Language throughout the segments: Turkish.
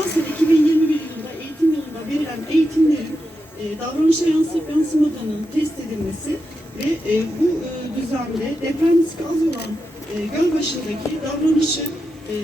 sene 2021 yılında eğitim yılında verilen eğitimlerin e, davranışa yansıyıp yansımadığının test edilmesi ve e, bu e, düzende deprem riski az olan e, Gölbaşı'ndaki davranışı e,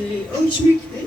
ölçmekte.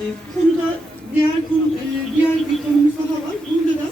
E, konuda diğer konu, e, diğer bir konumuz daha var. Burada da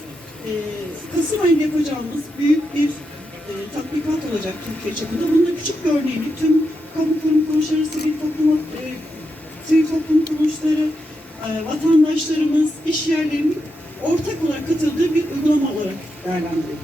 e, Kasım ayında yapacağımız büyük bir e, tatbikat olacak Türkiye çapında. Bunun da küçük bir örneğini tüm kamu kurum kuruluşları, sivil toplum, e, sivil toplum kuruluşları, e, vatandaşlarımız, iş yerlerinin ortak olarak katıldığı bir uygulama olarak değerlendirelim.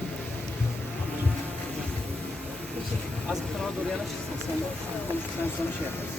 Az bir tarafa doğru yanaşırsan sen de konuştuktan sonra şey yaparız.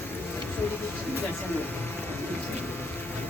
Güzel sen de.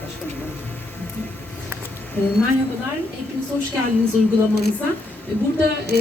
Başkanım ben. E, Merhabalar, hepiniz hoş geldiniz uygulamamıza. E, Burada e,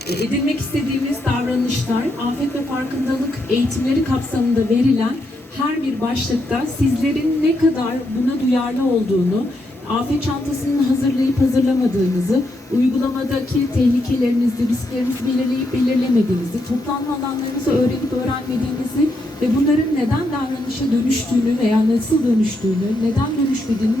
edinmek istediğimiz davranışlar, afet ve farkındalık eğitimleri kapsamında verilen her bir başlıkta sizlerin ne kadar buna duyarlı olduğunu, afet çantasını hazırlayıp hazırlamadığınızı, uygulamadaki tehlikelerinizi, risklerinizi belirleyip belirlemediğinizi, toplanma alanlarınızı öğrenip öğrenmediğinizi ve bunların neden davranışa dönüştüğünü veya nasıl dönüştüğünü, neden dönüşmediğini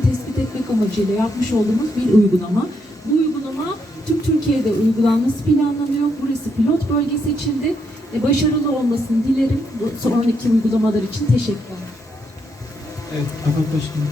tespit etmek amacıyla yapmış olduğumuz bir uygulama. Bu uygulama tüm Türkiye'de uygulanması planlanıyor. Burası pilot bölge seçildi. E, başarılı olmasını dilerim. Bu sonraki uygulamalar için teşekkürler. Evet, Afat Başkanım.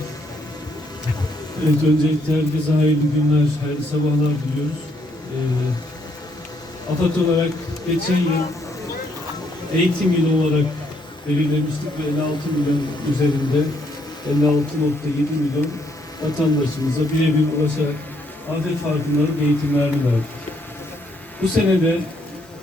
Evet, öncelikle herkese hayırlı günler, hayırlı sabahlar diliyoruz. Ee, AFAD olarak geçen yıl eğitim yılı olarak belirlemiştik ve 56 milyon üzerinde 56.7 milyon vatandaşımıza birebir ulaşarak afet farkındalık eğitimlerini verdik. Bu sene de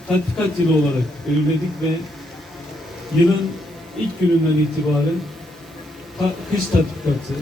tatbikat yılı olarak belirledik ve yılın ilk gününden itibaren kış tatbikatı,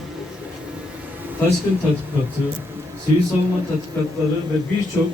taşkın tatbikatı, sivil savunma tatbikatları ve birçok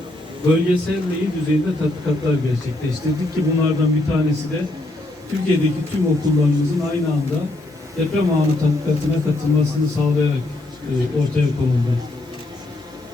bölgesel ve il düzeyinde tatbikatlar gerçekleştirdik ki bunlardan bir tanesi de Türkiye'deki tüm okullarımızın aynı anda deprem anı tatbikatına katılmasını sağlayarak e, ortaya konuldu.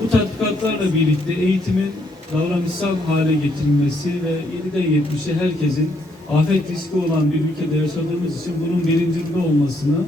Bu tatbikatlarla birlikte eğitimin davranışsal hale getirilmesi ve 7'den 70'e herkesin afet riski olan bir ülkede yaşadığımız için bunun bilincinde olmasını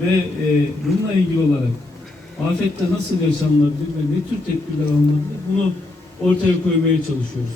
ve e, bununla ilgili olarak afette nasıl yaşanılabilir ve ne tür tedbirler alınabilir bunu ortaya koymaya çalışıyoruz.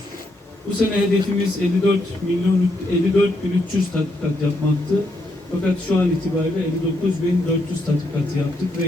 Bu sene hedefimiz 54 milyon 54 bin 300 tatbikat yapmaktı. Fakat şu an itibariyle 59 bin 400 tatbikat yaptık ve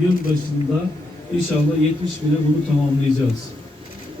yıl, başında inşallah 70 bine bunu tamamlayacağız.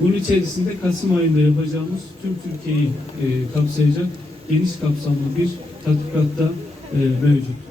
Bunun içerisinde Kasım ayında yapacağımız tüm Türkiye'yi e, kapsayacak geniş kapsamlı bir tatbikatta e, mevcut.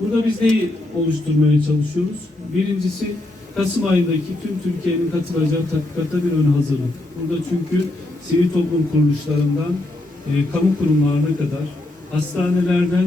Burada biz neyi oluşturmaya çalışıyoruz? Birincisi Kasım ayındaki tüm Türkiye'nin katılacağı tatbikata bir ön hazırlık. Burada çünkü sivil toplum kuruluşlarından e, kamu kurumlarına kadar, hastanelerden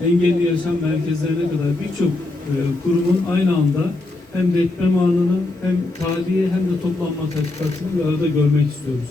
engelli yaşam merkezlerine kadar birçok e, kurumun aynı anda hem deprem anını hem tahliye hem de toplanma tatbikatını bir arada görmek istiyoruz.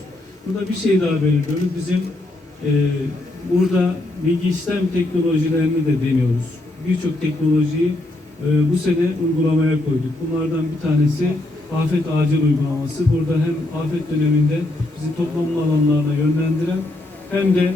Burada bir şey daha belirliyoruz. Bizim e, burada bilgi işlem teknolojilerini de deniyoruz. Birçok teknolojiyi e, bu sene uygulamaya koyduk. Bunlardan bir tanesi afet acil uygulaması. Burada hem afet döneminde bizi toplanma alanlarına yönlendiren hem de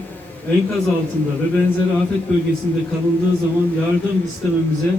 enkaz altında ve benzeri afet bölgesinde kalındığı zaman yardım istememize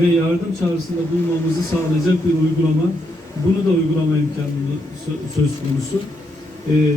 ve yardım çağrısında bulunmamızı sağlayacak bir uygulama. Bunu da uygulama imkanı sö- söz konusu. Ee,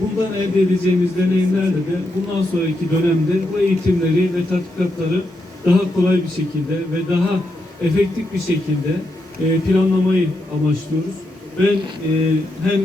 bundan elde edeceğimiz deneyimlerle de bundan sonraki dönemde bu eğitimleri ve tatbikatları daha kolay bir şekilde ve daha efektif bir şekilde e, planlamayı amaçlıyoruz. Ben e, hem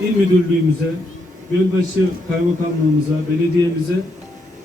il müdürlüğümüze, Gölbaşı Kaymakamlığımıza, belediyemize e,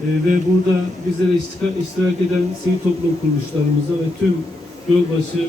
ve burada bizlere istika- iştirak eden sivil toplum kuruluşlarımıza ve tüm Gölbaşılı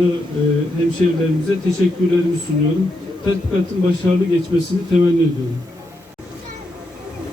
e, hemşehrilerimize teşekkürlerimi sunuyorum. Tatbikatın başarılı geçmesini temenni ediyorum.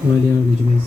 Vali Yardımcımız,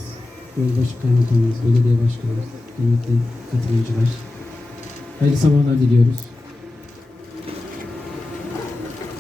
Yolbaşı Kaymakamımız, Belediye Başkanımız, kıymetli katılımcılar. Hayırlı sabahlar diliyoruz.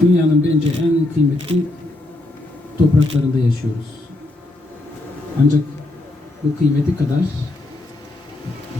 Dünyanın bence en kıymetli topraklarında yaşıyoruz. Ancak bu kıymeti kadar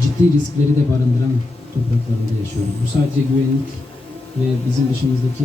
ciddi riskleri de barındıran topraklarında yaşıyoruz. Bu sadece güvenlik ve bizim dışımızdaki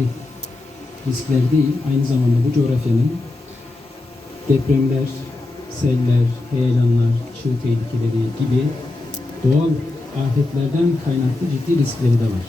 riskler değil, aynı zamanda bu coğrafyanın depremler, seller, heyelanlar, çığ tehlikeleri gibi doğal afetlerden kaynaklı ciddi riskleri de var.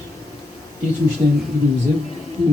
geçmişten günümüze bu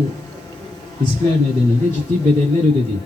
riskler nedeniyle ciddi bedeller ödedi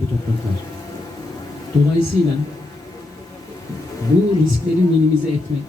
bu topraklar. Dolayısıyla bu riskleri minimize etmek,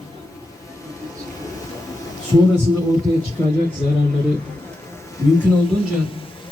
sonrasında ortaya çıkacak zararları mümkün olduğunca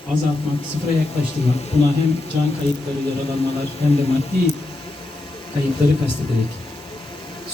azaltmak, sıfıra yaklaştırmak, buna hem can kayıpları, yaralanmalar hem de maddi kayıpları kastederek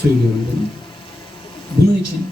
söylüyorum bunu. Bunun için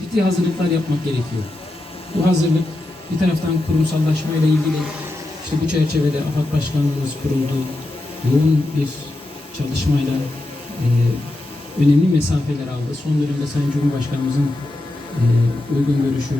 ciddi hazırlıklar yapmak gerekiyor. Bu hazırlık bir taraftan kurumsallaşma ile ilgili işte bu çerçevede AFAD Başkanlığımız kuruldu. Yoğun bir çalışmayla e, önemli mesafeler aldı. Son dönemde Sayın Cumhurbaşkanımızın e, uygun görüşü,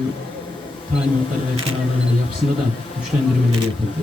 talimatları ve kararlarıyla yapısında da güçlendirmeler yapıldı.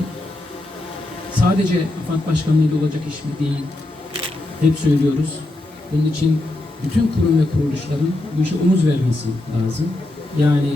Sadece AFAD Başkanlığı'yla olacak iş mi değil, hep söylüyoruz. Bunun için bütün kurum ve kuruluşların bu işe omuz vermesi lazım. Yani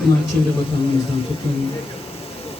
buna Çevre Bakanlığımızdan toplum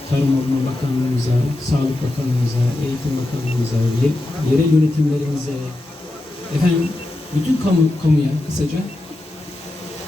Tarım Orman Bakanlığımıza, Sağlık Bakanlığımıza, Eğitim Bakanlığımıza, ye- yerel yönetimlerimize, efendim bütün kamu, kamuya kısaca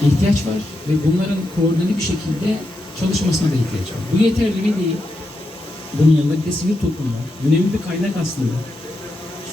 ihtiyaç var ve bunların koordineli bir şekilde çalışmasına da ihtiyaç var. Bu yeterli mi değil. Bunun yanında bir de sivil toplum var. Önemli bir kaynak aslında.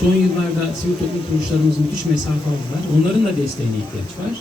Son yıllarda sivil toplum kuruluşlarımız müthiş mesafe aldılar. Onların da desteğine ihtiyaç var.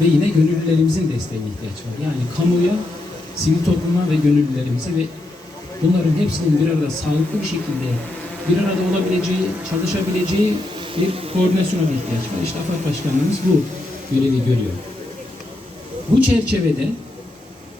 Ve yine gönüllülerimizin desteğine ihtiyaç var. Yani kamuya, sivil topluma ve gönüllülerimize ve bunların hepsinin bir arada sağlıklı bir şekilde bir arada olabileceği, çalışabileceği bir koordinasyona ihtiyaç var. İşte AFAD Başkanlığımız bu görevi görüyor. Bu çerçevede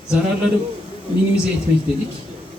zararları minimize etmek dedik.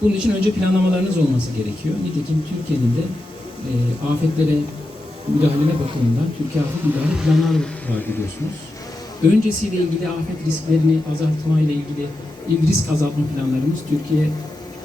Bunun için önce planlamalarınız olması gerekiyor. Nitekim Türkiye'nin de e, afetlere müdahale bakımında Türkiye Afet Müdahale Planları var biliyorsunuz. Öncesiyle ilgili afet risklerini azaltma ile ilgili risk azaltma planlarımız Türkiye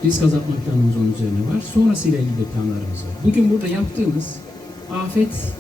risk azaltma planımız onun üzerine var. Sonrasıyla ilgili planlarımız var. Bugün burada yaptığımız afet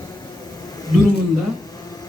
durumunda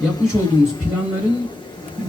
yapmış olduğumuz planların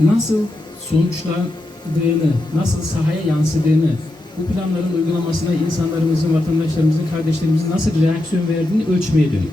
nasıl sonuçlandığını, nasıl sahaya yansıdığını, bu planların uygulamasına insanlarımızın, vatandaşlarımızın, kardeşlerimizin nasıl reaksiyon verdiğini ölçmeye dönük.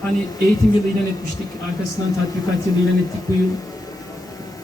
Hani eğitim yılı ilan etmiştik, arkasından tatbikat yılı ilan ettik bu yıl.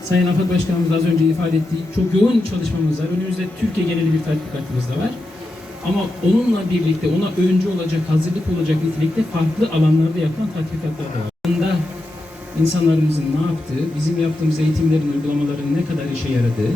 Sayın Afet Başkanımız az önce ifade ettiği çok yoğun çalışmamız var. Önümüzde Türkiye geneli bir tatbikatımız da var. Ama onunla birlikte ona öncü olacak, hazırlık olacak nitelikte farklı alanlarda yapılan tatbikatlar da var. İnsanlarımızın ne yaptığı, bizim yaptığımız eğitimlerin uygulamaların ne kadar işe yaradığı,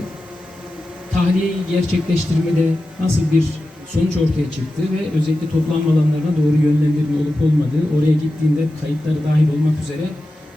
tahliyeyi gerçekleştirmede nasıl bir sonuç ortaya çıktı ve özellikle toplanma alanlarına doğru yönlendirme olup olmadığı, oraya gittiğinde kayıtları dahil olmak üzere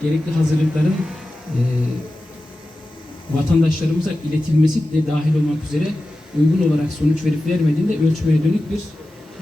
gerekli hazırlıkların e, vatandaşlarımıza iletilmesi de dahil olmak üzere uygun olarak sonuç verip vermediğini de ölçmeye dönük bir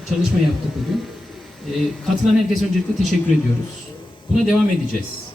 çalışma yaptık bugün. E, katılan herkese öncelikle teşekkür ediyoruz. Buna devam edeceğiz.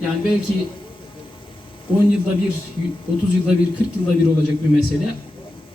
Yani belki 10 yılda bir, 30 yılda bir, 40 yılda bir olacak bir mesele.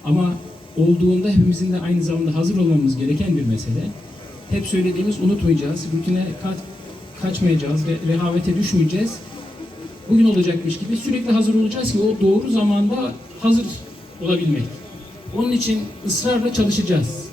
Ama olduğunda hepimizin de aynı zamanda hazır olmamız gereken bir mesele. Hep söylediğimiz unutmayacağız. Rutine ka- kaçmayacağız ve rehavete düşmeyeceğiz. Bugün olacakmış gibi sürekli hazır olacağız ki o doğru zamanda hazır olabilmek. Onun için ısrarla çalışacağız.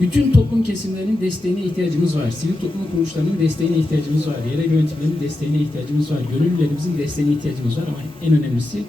Bütün toplum kesimlerinin desteğine ihtiyacımız var. Sivil toplum kuruluşlarının desteğine ihtiyacımız var. Yerel yönetimlerin desteğine ihtiyacımız var. Gönüllülerimizin desteğine ihtiyacımız var ama en önemlisi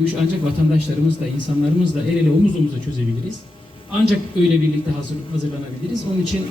bu iş ancak vatandaşlarımızla, insanlarımızla el ele omuz omuza çözebiliriz. Ancak öyle birlikte hazır, hazırlanabiliriz. Onun için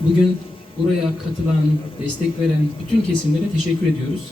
bugün buraya katılan, destek veren bütün kesimlere teşekkür ediyoruz.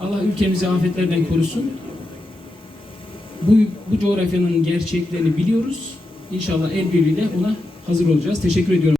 Allah ülkemizi afetlerden korusun. Bu, bu coğrafyanın gerçeklerini biliyoruz. İnşallah el birliğiyle ona hazır olacağız. Teşekkür ediyorum.